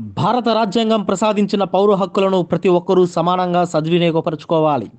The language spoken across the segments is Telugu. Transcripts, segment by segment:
భారత రాజ్యాంగం ప్రసాదించిన పౌర హక్కులను ప్రతి ఒక్కరూ సమానంగా సద్వినియోగపరచుకోవాలి.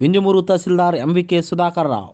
వింజమూరు తహసీల్దార్ ఎంవికే సుధాకర్ రావు.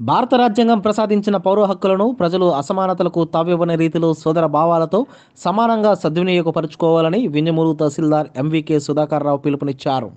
భారత రాజ్యాంగం ప్రసాదించిన పౌర హక్కులను ప్రజలు అసమానతలకు తావివ్వని రీతిలో సోదర భావాలతో సమానంగా సద్వినియోగపరచుకోవాలని వింజమూరు తహసీల్దార్ ఎంవికే సుధాకర్ రావు పిలుపునిచ్చారు.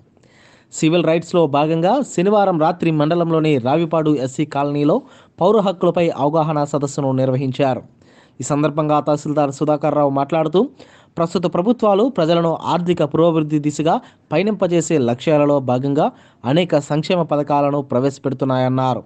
సివిల్ రైట్స్లో భాగంగా శనివారం రాత్రి మండలంలోని రావిపాడు ఎస్సీ కాలనీలో పౌర హక్కులపై అవగాహన సదస్సును నిర్వహించారు. ఈ సందర్భంగా తహసీల్దార్ సుధాకర్ రావు మాట్లాడుతూ ప్రస్తుత ప్రభుత్వాలు ప్రజలను ఆర్థిక పురోభివృద్ధి దిశగా పయనింపజేసే లక్ష్యాలలో భాగంగా అనేక సంక్షేమ పథకాలను ప్రవేశపెడుతున్నాయన్నారు.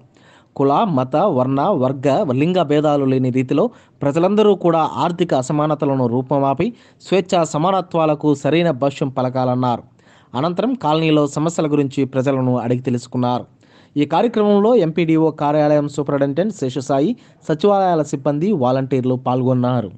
కుల మత వర్ణ వర్గ లింగ భేదాలు లేని రీతిలో ప్రజలందరూ కూడా ఆర్థిక అసమానతలను రూపమాపి స్వేచ్ఛ సమానత్వాలకు సరైన భాష్యం పలకాలన్నారు. అనంతరం కాలనీలో సమస్యల గురించి ప్రజలను అడిగి తెలుసుకున్నారు. ఈ కార్యక్రమంలో ఎంపీడీఓ కార్యాలయం సూపరింటెండెంట్ శేషసాయి సచివాలయాల సిబ్బంది వాలంటీర్లు పాల్గొన్నారు.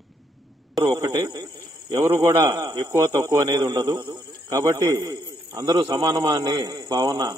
ఒకటే ఎవరు కూడా ఎక్కువ తక్కువ అనేది ఉండదు. కాబట్టి అందరూ సమానమా అనే భావన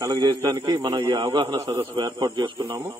కలుగజేయడానికి మనం ఈ అవగాహన సదస్సు ఏర్పాటు చేసుకున్నాము.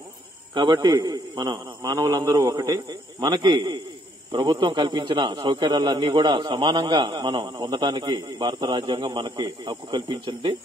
కాబట్టి మనం మానవులందరూ ఒకటే. మనకి ప్రభుత్వం కల్పించిన సౌకర్యాలన్నీ కూడా సమానంగా మనం పొందటానికి భారత రాజ్యాంగం మనకి హక్కు కల్పించింది.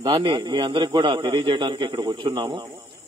దాన్ని మీ అందరికి కూడా తెలియజేయడానికి ఇక్కడికి వచ్చున్నాము.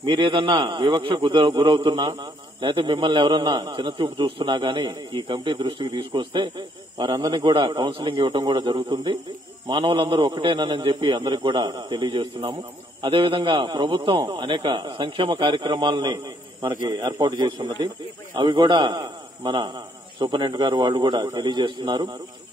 మీరు ఏదన్నా వివక్ష గుర- గురవుతున్నా లేకపోతే మిమ్మల్ని ఎవరన్నా చిన్నచూపు చూస్తున్నా గానీ ఈ కమిటీ దృష్టికి తీసుకొస్తే వారందరినీ కూడా కౌన్సిలింగ్ ఇవ్వడం కూడా జరుగుతుంది. మానవులందరూ ఒకటేనని చెప్పి అందరికి కూడా తెలియజేస్తున్నాము. అదేవిధంగా ప్రభుత్వం అనేక సంక్షేమ కార్యక్రమాలని మనకి ఏర్పాటు చేస్తున్నది. అవి కూడా మన సూపరింటెండెంట్ గారు వాళ్ళు కూడా తెలియజేస్తున్నారు.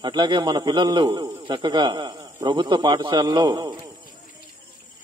అట్లాగే మన పిల్లలు చక్కగా ప్రభుత్వ పాఠశాలలో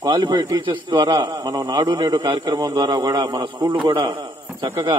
క్వాలిఫైడ్ టీచర్స్ ద్వారా మనం నాడు నేడు కార్యక్రమం ద్వారా కూడా మన స్కూళ్ళు కూడా చక్కగా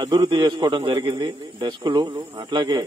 అభివృద్ధి చేసుకోవడం జరిగింది. డెస్కులు అట్లాగే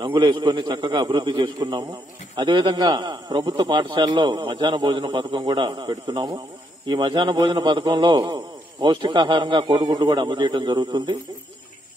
రంగులు వేసుకొని చక్కగా అభివృద్ధి చేసుకున్నాము. అదేవిధంగా ప్రభుత్వ పాఠశాలలో మధ్యాహ్న భోజన పథకం కూడా పెడుతున్నాము. ఈ మధ్యాహ్న భోజన పథకంలో పౌష్టికాహారంగా కోడిగుడ్లు కూడా అమలు చేయడం జరుగుతుంది.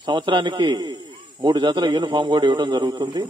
సంవత్సరానికి మూడు జతల యూనిఫామ్ కూడా ఇవ్వడం జరుగుతుంది.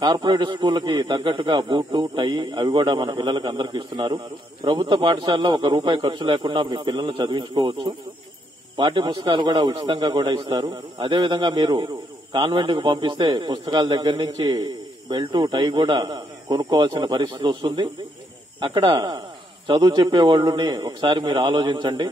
కార్పొరేట్ స్కూళ్ళకి తగ్గట్టుగా బూటు టై అవి కూడా మన పిల్లలకు అందరికి ఇస్తున్నారు. ప్రభుత్వ పాఠశాలలో ఒక రూపాయి ఖర్చు లేకుండా మీ పిల్లల్ని చదివించుకోవచ్చు. పాఠ్య పుస్తకాలు కూడా ఉచితంగా కూడా ఇస్తారు. అదేవిధంగా మీరు కాన్వెంట్కు పంపిస్తే పుస్తకాల దగ్గర నుంచి బెల్టు టై కూడా కొనుక్కోవాల్సిన పరిస్థితి వస్తుంది. అక్కడ చదువు చెప్పే వాళ్ళని ఒకసారి మీరు ఆలోచించండి.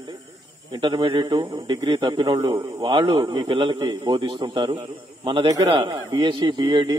ఇంటర్మీడియట్ డిగ్రీ తప్పినోళ్ళు వాళ్ళు మీ పిల్లలకి బోధిస్తుంటారు. మన దగ్గర BSc BEd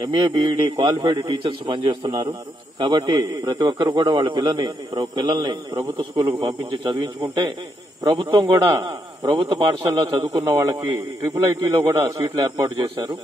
MA BEd qualified teachers పనిచేస్తున్నారు. కాబట్టి ప్రతి ఒక్కరు కూడా వాళ్ళ పిల్లల్ని ప్ర- పిల్లల్ని ప్రభుత్వ స్కూల్కు పంపించి చదివించుకుంటే ప్రభుత్వం కూడా ప్రభుత్వ పాఠశాలలో చదువుకున్న వాళ్ళకి ట్రిపుల్ ఐటీలో కూడా సీట్లు ఏర్పాటు చేశారు.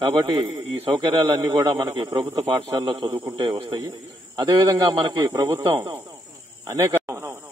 కాబట్టి ఈ సౌకర్యాలన్నీ కూడా మనకి ప్రభుత్వ పాఠశాలలో చదువుకుంటే వస్తాయి. అదేవిధంగా మనకి ప్రభుత్వం అనేక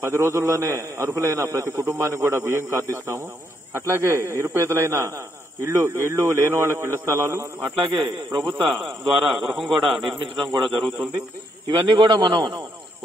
పది రోజుల్లోనే అర్హులైన ప్రతి కుటుంబానికి కూడా బియ్యం కార్డు ఇస్తాము. అట్లాగే నిరుపేదలైన ఇళ్ళు ఇళ్ళు లేని వాళ్ళకి ఇళ్ళ స్థలాలు అట్లాగే ప్రభుత్వ ద్వారా గృహం కూడా నిర్మించడం కూడా జరుగుతుంది. ఇవన్నీ కూడా మనం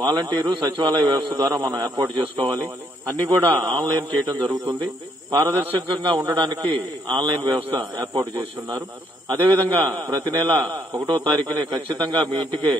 వాలంటీరు సచివాలయ వ్యవస్థ ద్వారా మనం ఏర్పాటు చేసుకోవాలి. అన్ని కూడా ఆన్లైన్ చేయడం జరుగుతుంది. పారదర్శకంగా ఉండడానికి ఆన్లైన్ వ్యవస్థ ఏర్పాటు చేసి ఉన్నారు అదేవిధంగా ప్రతి నెల ఒకటో తారీఖునే ఖచ్చితంగా మీ ఇంటికే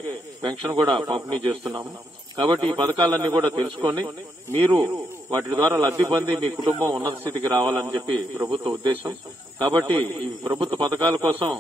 పెన్షన్ కూడా పంపిణీ చేస్తున్నాము. కాబట్టి ఈ పథకాలన్నీ కూడా తెలుసుకొని మీరు వాటి ద్వారా లబ్ది పొంది మీ కుటుంబం ఉన్నత స్థితికి రావాలని చెప్పి ప్రభుత్వ ఉద్దేశం. కాబట్టి ఈ ప్రభుత్వ పథకాల కోసం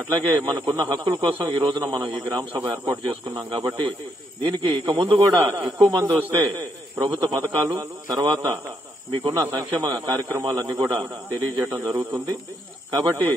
అట్లాగే మనకున్న హక్కుల కోసం ఈ రోజున మనం ఈ గ్రామ సభ ఏర్పాటు చేసుకున్నాం కాబట్టి దీనికి ఇక ముందు కూడా ఎక్కువ మంది వస్తే ప్రభుత్వ పథకాలు తర్వాత మీకున్న సంక్షేమ కార్యక్రమాలన్నీ కూడా తెలియజేయడం జరుగుతుంది. కాబట్టి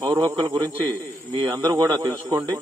పౌర హక్కుల గురించి మీ అందరూ కూడా తెలుసుకోండి.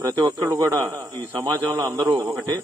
ప్రతి ఒక్కరు కూడా ఈ సమాజంలో అందరూ ఒకటే.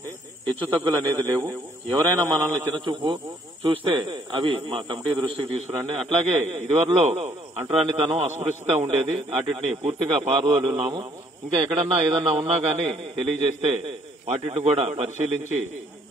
హెచ్చు తగ్గులు అనేది లేవు. ఎవరైనా మనల్ని చిన్నచూపు చూస్తే అవి మా కమిటీ దృష్టికి తీసుకురండి. అట్లాగే ఇదివరలో అంటరానితనం అస్పృశ్యత ఉండేది. వాటిని పూర్తిగా పారుదలున్నాము. ఇంకా ఎక్కడన్నా ఏదన్నా ఉన్నా గానీ తెలియజేస్తే వాటిని కూడా పరిశీలించి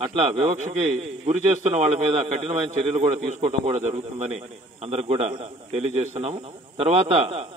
అట్లా వివక్షకి గురి చేస్తున్న వాళ్ళ మీద కఠినమైన చర్యలు కూడా తీసుకోవడం కూడా జరుగుతుందని అందరికి కూడా తెలియజేస్తున్నాము. తర్వాత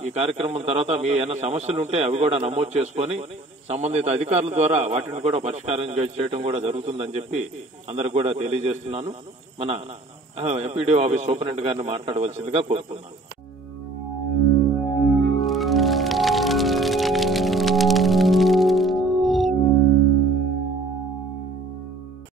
ఈ కార్యక్రమం తర్వాత మీ ఏమైనా సమస్యలు ఉంటే అవి కూడా నమోదు చేసుకొని సంబంధిత అధికారుల ద్వారా వాటిని కూడా పరిష్కారం చేయడం కూడా జరుగుతుందని చెప్పి అందరికి కూడా తెలియజేస్తున్నాను. మన ఎంపీడీ ఆఫీస్ సూపరింటెండెంట్ గారిని మాట్లాడవలసిందిగా కోరుతున్నాను.